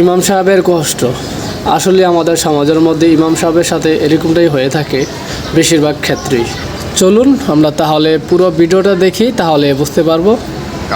ইমাম সাহেবের কষ্ট। আসলে আমাদের সমাজের মধ্যে ইমাম সাহেবের সাথে এরকমটাই হয়ে থাকে বেশিরভাগ ক্ষেত্রেই। চলুন, আমরা তাহলে পুরো ভিডিওটা দেখি, তাহলে বুঝতে পারব।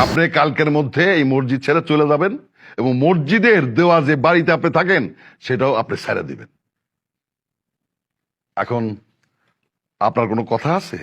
আপনি কালকের মধ্যে এই মসজিদ ছেড়ে চলে যাবেন এবং মসজিদের দেওয়া যে বাড়িতে আপনি থাকেন, সেটাও আপনি ছেড়ে দিবেন। এখন আপনার কোনো কথা আছে?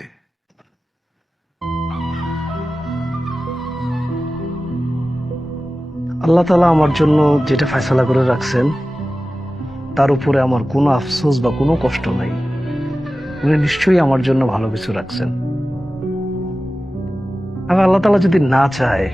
আল্লাহ তালা আমার জন্য যেটা ফয়সালা করে রাখছেন, তার উপরে আমার কোনো আফসোস বা কোনো কষ্ট নাই। উনি নিশ্চয়ই আমার জন্য ভালো কিছু রাখছেন। আর আল্লাহ তালা যদি না চায়,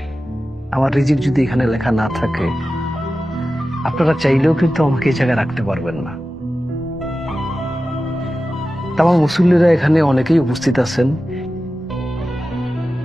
আমার রিজিক যদি এখানে লেখা না থাকে, আপনারা চাইলেও কিন্তু আমাকে এই জায়গায় রাখতে পারবেন না। তামাম মুসল্লিরা এখানে অনেকেই উপস্থিত আছেন।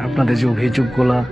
আপনাদের যে অভিযোগগুলা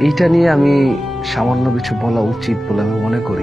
এইটা নিয়ে আমি সামান্য কিছু বলা উচিত বলে আমি মনে করি।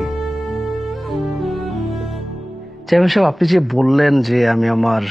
চেয়ারম্যান সাহেব, আপনি যে বললেন যে আমি আমার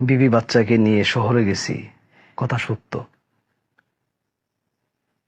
বিবি বাচ্চাকে নিয়ে শহরে গেছি, কথা সত্য।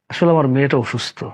আসলে আমার মেয়েটা অসুস্থ।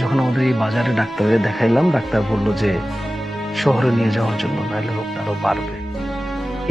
যখন আমাদের এই বাজারে ডাক্তারের দেখাইলাম, ডাক্তার বলল যে শহরে নিয়ে যাওয়ার জন্য নাহলে রোগটা আরও বাড়বে।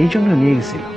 এই জন্য নিয়ে গেছিলাম।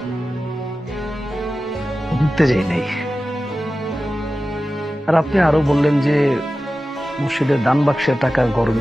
ঘুরতে যাই নাই। আর আপনি আরও বললেন যে মসজিদের দান বাক্সের টাকা গরম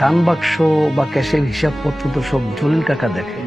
দান বাক্স বা ক্যাশের হিসাবপত্র তো সব জলিল কাকা দেখে।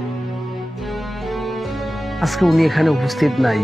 আজকে উনি এখানে উপস্থিত নাই,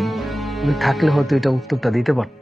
উনি থাকলে হয়তো এটা উত্তরটা দিতে পারত।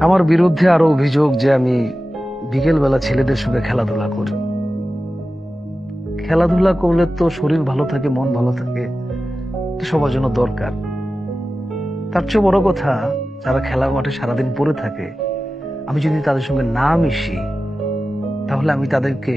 আমার বিরুদ্ধে আরও অভিযোগ যে আমি বিকেল বেলা ছেলেদের সঙ্গে খেলাধুলা করি। খেলাধুলা করলে তো শরীর ভালো থাকে, মন ভালো থাকে সবার জন্য দরকার। তার চেয়ে বড় কথা, যারা খেলা মাঠে সারাদিন পড়ে থাকে, আমি যদি তাদের সঙ্গে না মিশি, তাহলে আমি তাদেরকে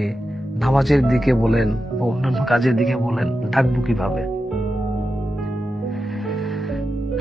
নামাজের দিকে বলেন বা অন্যান্য কাজের দিকে বলেন ডাকবো কীভাবে?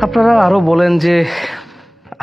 আপনারা আরও বলেন যে,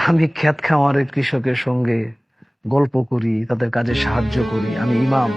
আমি খ্যাত খামারের কৃষকের সঙ্গে গল্প করি, তাদের কাজে সাহায্য করি, আমি ইমাম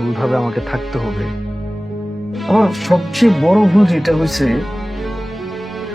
ওইভাবে আমাকে থাকতে হবে। আমার সবচেয়ে বড় ভুল যেটা হয়েছে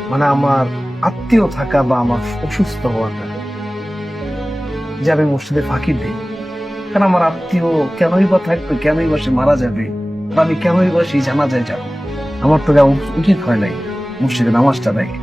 মানে আমার আত্মীয় থাকা বা আমার অসুস্থ হওয়াটা যে আমি মসজিদে ফাঁকি দিই, কারণ আমার আত্মীয় কেনই বা থাকবে, কেনই বা সে মারা যাবে, বা আমি কেনই বা সেই জানা যায় যাব, আমার তো যাওয়া উচিত হয় নাই মসজিদে নামাজটা দেয়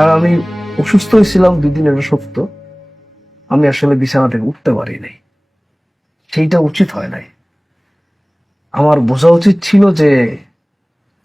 আর আমি অসুস্থ হয়েছিলাম দুই দিন এটা সত্য আমি আসলে বিছানা থেকে উঠতে পারি নাই। সেইটা উচিত হয় নাই। আমার বোঝা উচিত ছিল যে,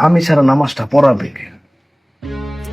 আমি ছাড়া নামাজটা পড়াবে?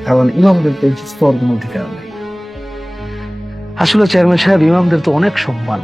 কারণ ইমামদের তো স্তর কোনো অধিকার নেই। আসলে চেয়ারম্যান সাহেব, ইমামদের তো অনেক সম্মান।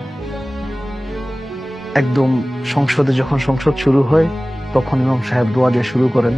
একদম সংসদে যখন সংসদ শুরু হয়, তখন ইমাম সাহেব দোয়া দিয়ে শুরু করেন,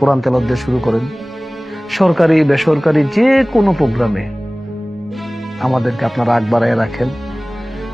কোরআন তেলাত দিয়ে শুরু করেন। সরকারি, বেসরকারি যে কোনো প্রোগ্রামে আমাদেরকে আপনারা আগ বাড়ায় রাখেন।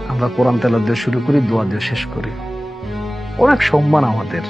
আমরা কোরআন তেলাত দিয়ে শুরু করি, দোয়া দিয়ে শেষ করি। অনেক সম্মান আমাদের।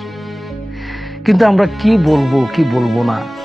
কিন্তু আমরা কি বলব কি বলব না?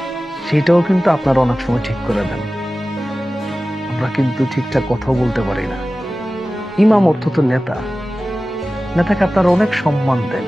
সেটাও কিন্তু আপনারা অনেক সময় ঠিক করে দেন। আমরা কিন্তু ঠিকঠাক কথাও বলতে পারি না। ইমাম অর্থ তো নেতা। নেতাকে আপনারা অনেক সম্মান দেন।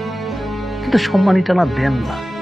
কিন্তু সম্মান সম্মানিটা না দেন না।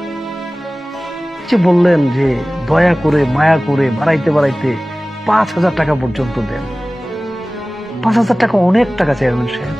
যে বললেন যে দয়া করে, মায়া করে, বাড়াইতে বাড়াইতে পাঁচ হাজার টাকা পর্যন্ত দেন। পাঁচ হাজার টাকা অনেক টাকা, চেয়ারম্যান সাহেব।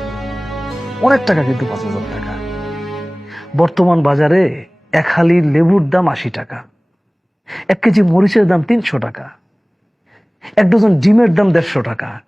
অনেক টাকা কিন্তু পাঁচ হাজার টাকা। বর্তমান বাজারে এক হালি লেবুর দাম আশি টাকা। এক কেজি মরিচের দাম তিনশো টাকা। এক ডজন ডিমের দাম দেড়শো টাকা।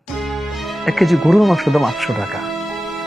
এক কেজি গরুর মাংসের দাম আটশো টাকা।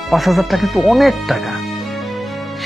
পাঁচ হাজার টাকা তো অনেক টাকা।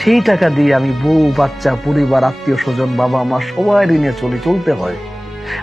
সেই টাকা দিয়ে আমি বউ, বাচ্চা, পরিবার, আত্মীয় স্বজন, বাবা মা সবাই নিয়ে চলে, চলতে হয়।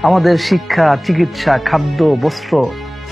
আমাদের শিক্ষা, চিকিৎসা, খাদ্য, বস্ত্র,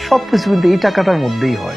সবকিছু কিন্তু এই টাকাটার মধ্যেই হয়।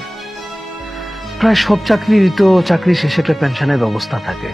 প্রায় সব চাকরির তো চাকরি শেষে একটা পেনশনের ব্যবস্থা থাকে।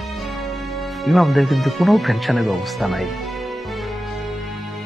ইমামদের কিন্তু কোনো পেনশনের ব্যবস্থা নাই।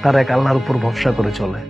তারা এক আল্লাহর উপর ভরসা করে চলে।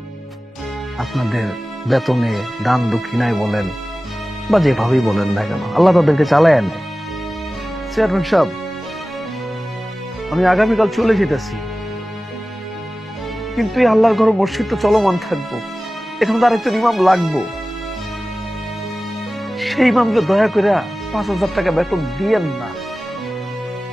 আপনাদের বেতনে দান দক্ষিণায় বলেন বা যেভাবেই বলেন না কেন, আল্লাহ তাদেরকে চালায় আনে চেয়ারম্যান সাহেব, আমি আগামীকাল চলে যেতেছি। কিন্তু এই আল্লাহর ঘর মসজিদ তো চলমান থাকব। এখানে তার একজন ইমাম লাগবো। সেই ইমামকে দয়া করে পাঁচ হাজার টাকা বেতন দিয়েন না।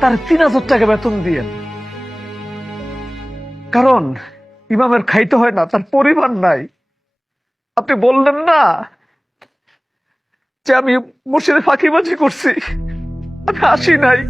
তার তিন হাজার টাকা বেতন দিয়েন। কারণ ইমামের খাইতে হয় না, তার পরিবার নাই। আপনি বললেন না যে আমি মসজিদে ফাঁকিবাজি করছি। আমি আসি নাই।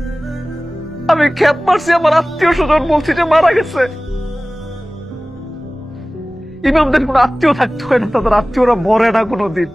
আমি খ্যাপ মারছি, আমার আত্মীয় স্বজন বলছি যে মারা গেছে। ইমামদের কোনো আত্মীয় থাকতে হয় না, তাদের আত্মীয়রা মরে না কোনোদিন।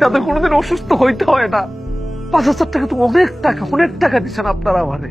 তাদের কোনোদিন অসুস্থ হইতে হয় না। পাঁচ হাজার টাকা তো অনেক টাকা অনেক টাকা দিচ্ছেন আপনারা আমারে।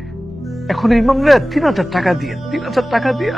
এখন ইমামরা তিন হাজার টাকা দিয়ে, তিন হাজার টাকা দিয়ে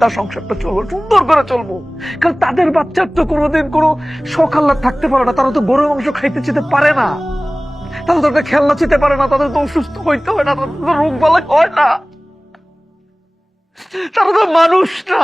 তার সংসারটা চলবো, সুন্দর করে চলবো। কারণ তাদের বাচ্চার তো কোনোদিন কোনো সকাল্লা থাকতে পারে না, তারা তো গরুর মাংস খাইতে যেতে পারে না। তারা তো খেলনা চেতে পারে না, তাদের তো অসুস্থ হইতে হয় না, তাদের তো রোগ বালাই হয় না। তারা তো মানুষ না।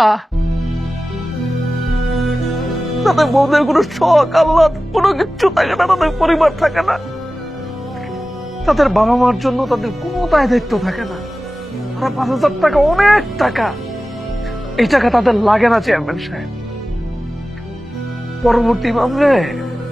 তাদের বউদের কোনো শখ আল্লাহ কোনো কিচ্ছু থাকে না, তাদের পরিবার থাকে না। তাদের বাবা মার জন্য তাদের কোনো দায় দায়িত্ব থাকে না। তারা পাঁচ হাজার টাকা, অনেক টাকা। এই টাকা তাদের লাগে না, চেয়ারম্যান সাহেব। পরবর্তী মামলে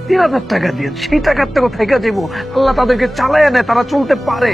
তিন হাজার টাকা দিয়ে, সেই টাকার থেকে থেকে যাব আল্লাহ তাদেরকে চালায় নেয়, তারা চলতে পারে।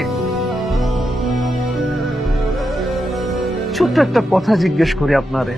ছোট্ট একটা কথা জিজ্ঞেস করি আপনারে।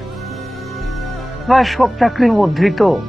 প্রায় সব চাকরির মধ্যেই তো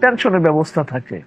পেনশনের ব্যবস্থা থাকে।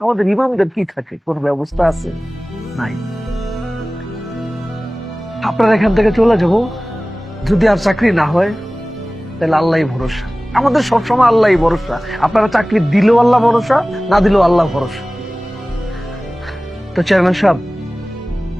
আমাদের ইমামদের কি থাকে? কোন ব্যবস্থা আছে? নাই। আপনারা এখান থেকে চলে যাব। যদি আর চাকরি না হয় তাহলে আল্লাহ ভরসা। আমাদের সবসময় আল্লাহ ভরসা। আপনারা চাকরি দিলেও আল্লাহ ভরসা, না দিলেও আল্লাহ ভরসা। তো চেয়ারম্যান সাহেব,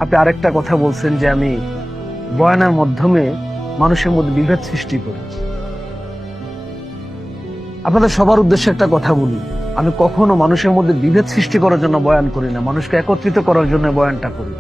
আপনি আরেকটা কথা বলছেন যে আমি বয়ানের মাধ্যমে মানুষের মধ্যে বিভেদ সৃষ্টি করি আপনাদের সবার উদ্দেশ্যে একটা কথা বলি। আমি কখনো মানুষের মধ্যে বিভেদ সৃষ্টি করার জন্য বয়ান করি না। মানুষকে একত্রিত করার জন্য বয়ানটা করি।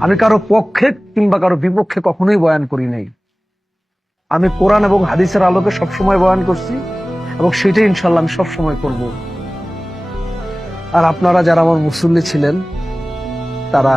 আমি কারও পক্ষে কিংবা কারও বিপক্ষে কখনোই বয়ান করি নাই। আমি কোরআন এবং হাদিসের আলোকে সবসময় বয়ান করছি এবং সেটাই ইনশাল্লাহ আমি সবসময় করব। আর আপনারা যারা আমার মুসল্লি ছিলেন, তারা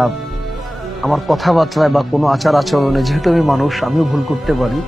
আমার কথাবার্তায় বা কোনো আচার আচরণে, যেহেতু আমি মানুষ, আমিও ভুল করতে পারি,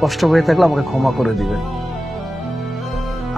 কষ্ট হয়ে থাকলে আমাকে ক্ষমা করে দিবেন।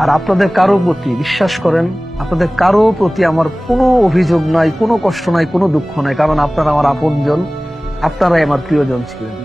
আর আপনাদের কারও প্রতি, বিশ্বাস করেন, আপনাদের কারও প্রতি আমার কোনো অভিযোগ নাই, কোনো কষ্ট নাই, কোনো দুঃখ নাই, কারণ আপনারা আমার আপনজন, আপনারাই আমার প্রিয়জন ছিলেন।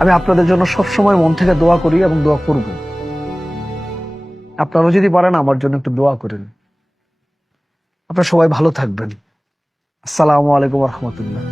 আমি আপনাদের জন্য সবসময় মন থেকে দোয়া করি এবং দোয়া করব। আপনারাও যদি পারেন আমার জন্য একটু দোয়া করেন। আপনারা সবাই ভালো থাকবেন। আসসালামু আলাইকুম রহমতুল্লাহ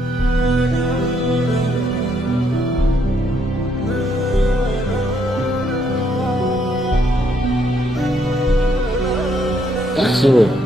আসলে